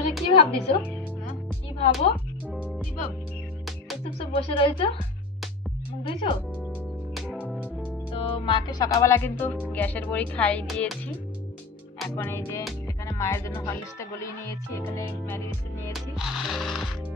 বসে কি ভাবতেছো? হ্যাঁ? কি ভাবো? কি ভাব? চুপ চুপ বসে রয়েছো? মুখ ধুইছো? তো মাকে সকালবেলা কিন্তু গ্যাসের বড়ি খাই দিয়েছি। এখন এই যে এখানে মায়ের জন্য হরলিক্সটা গলিয়ে নিয়েছি এখানে ম্যারি বিস্কুট নিয়েছি।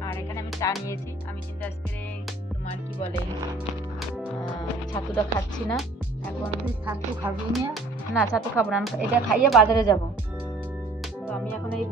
আর এখানে আমি চা নিয়েছি। আমি কিন্তু আজকে তোমার কি বলে ছাতুটা খাচ্ছি না। এখন ছাতু খাবি না? না ছাতু খাব না। আমি এটা খাইয়ে বাজারে যাব। তো আমি এখন এই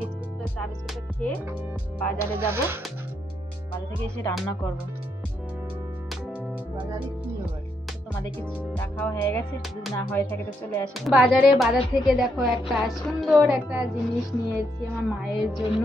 বিস্কুটটা চা বিস্কুটটা খেয়ে বাজারে যাব। বাজার থেকে এসে রান্না করব। বাজারে কি হবে তোমাদের কিছু চা খাওয়া হয়ে গেছে যদি না হয়ে থাকে তো চলে আসে। বাজারে বাজার থেকে দেখো একটা সুন্দর একটা জিনিস নিয়েছি আমার মায়ের জন্য।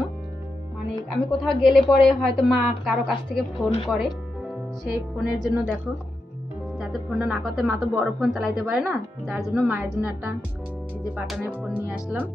মানে আমি কোথাও গেলে পরে হয়তো মা কারও কাছ থেকে ফোন করে। সেই ফোনের জন্য দেখো যাতে ফোনটা না করতে মা তো বড় ফোন চালাইতে পারে না। যার জন্য মায়ের জন্য একটা এই যে বাটনের ফোন নিয়ে আসলাম।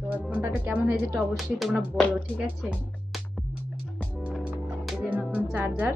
তো ফোনটা কেমন হয়েছে এটা অবশ্যই তোমরা বলো, ঠিক আছে? এই যে নতুন চার্জার।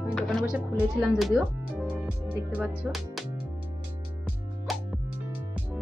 আমি দোকানে বসে খুলেছিলাম যদিও, দেখতে পাচ্ছ।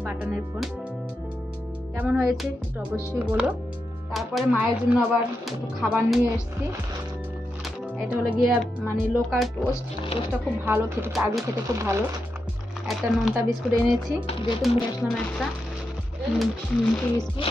বাটনের ফোন। কেমন হয়েছে একটু অবশ্যই বলো। তারপরে মায়ের জন্য আবার একটু খাবার নিয়ে এসেছি। এটা হলো গিয়ে মানে লোকাল টোস্ট টোস্টটা খুব ভালো, খেতে চাবি খেতে খুব ভালো। একটা নোনতা বিস্কুট এনেছি, যেহেতু মুখে আসলাম একটা। নিম- নিমকি বিস্কুট।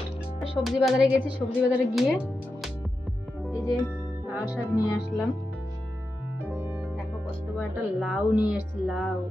সবজি বাজারে গেছি, সবজি বাজারে গিয়ে এই যে লাউ শাক নিয়ে আসলাম। দেখো কত বড় একটা লাউ নিয়ে এসেছি, লাউ।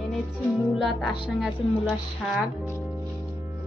এনেছি মূলা, তার সঙ্গে আছে মূলার শাক।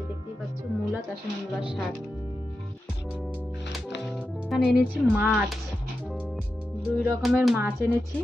দেখতেই পাচ্ছ, মূলা, তার সঙ্গে মূলার শাক। এখানে এনেছি মাছ। দুই রকমের মাছ এনেছি।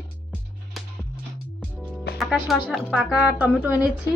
পাকা শসা পাকা টমেটো এনেছি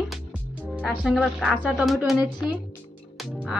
তার সঙ্গে আবার কাঁচা টমেটো এনেছি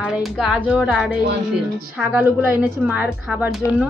আর এই গাজর আর এই শাক আলুগুলো এনেছি মায়ের খাবার জন্য।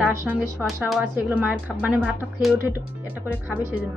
তার সঙ্গে শশাও আছে এগুলো মায়ের মানে ভাতটা খেয়ে উঠে একটু করে খাবে সেজন্য।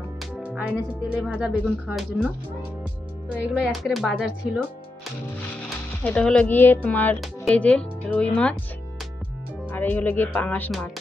আর এনেছি তেলে ভাজা বেগুন খাওয়ার জন্য। তো এগুলোই আজকের বাজার ছিল। এটা হলো গিয়ে তোমার এই যে রুই মাছ আর এই হলো গিয়ে পাঙাশ মাছ।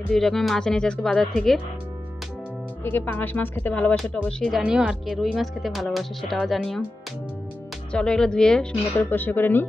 এই দুই রকমের মাছ এনেছি আজকে বাজার থেকে। কে কে পাঙাশ মাছ খেতে ভালোবাসে তো অবশ্যই জানিও, আর কে রুই মাছ খেতে ভালোবাসে সেটাও জানিও। চলো এগুলো ধুয়ে সুন্দর করে পরিষ্কার করে নিই।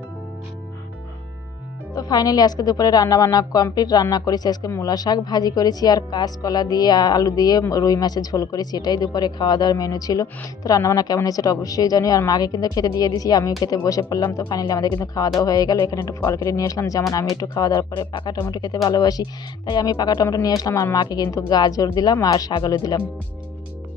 ফাইনালি আজকে দুপুরে রান্না বান্না কমপ্লিট। রান্না করেছি আজকে মূলা শাক, ভাজি করেছি আর কাঁচকলা দিয়ে, আলু দিয়ে, রুই মাছের ঝোল করেছি। এটাই দুপুরে খাওয়া দাওয়ার মেনু ছিল। তো রান্নাবান্না কেমন হয়েছে এটা অবশ্যই জানি। আর মাকে কিন্তু খেতে দিয়ে দিয়েছি আমিও খেতে বসে পড়লাম। তো ফাইনালি আমাদের কিন্তু খাওয়া দাওয়া হয়ে গেল। এখানে একটু ফল কেটে নিয়ে আসলাম। যেমন আমি একটু খাওয়া দাওয়ার পরে পাকা টমেটো খেতে ভালোবাসি, তাই আমি পাকা টমেটো নিয়ে আসলাম। আর মাকে কিন্তু গাজর দিলাম আর শাক আলু দিলাম।